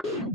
Determines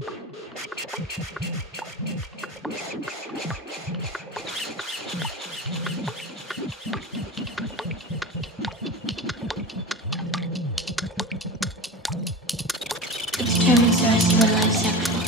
the rest of our life sexually.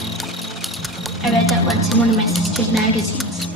I read that once in one of my sister's magazines.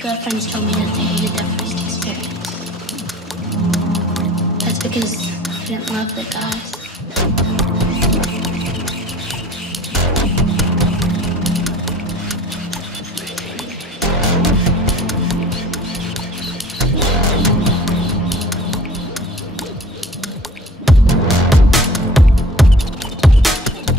Girlfriends told me that they hated their first experience. That's because they didn't love the guys.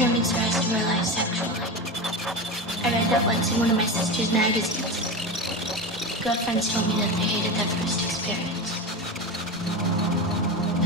The rest of our life sexually. I read that once in one of my sister's magazines. Girlfriends told me that they hated their first experience.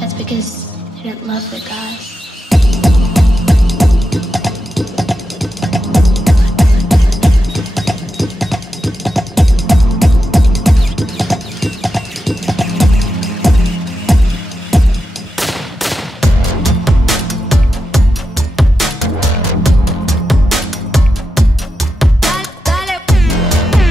That's because they didn't love the guys.